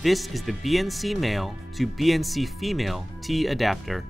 This is the BNC male to BNC female T adapter.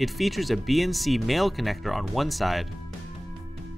It features a BNC male connector on one side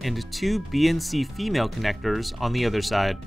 and two BNC female connectors on the other side.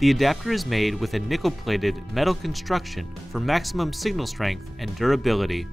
The adapter is made with a nickel-plated metal construction for maximum signal strength and durability.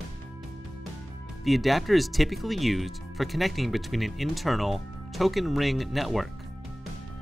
The adapter is typically used for connecting between an internal token ring network.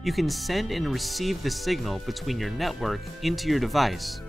You can send and receive the signal between your network into your device,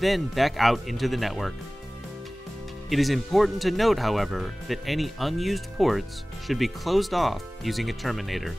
then back out into the network. It is important to note, however, that any unused ports should be closed off using a terminator.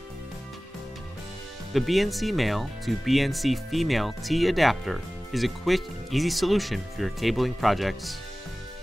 The BNC male to BNC female T adapter is a quick and easy solution for your cabling projects.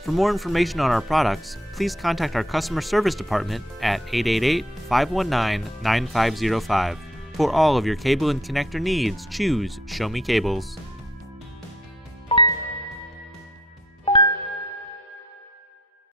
For more information on our products, please contact our customer service department at 888 519 9505. For all of your cable and connector needs, choose Show Me Cables.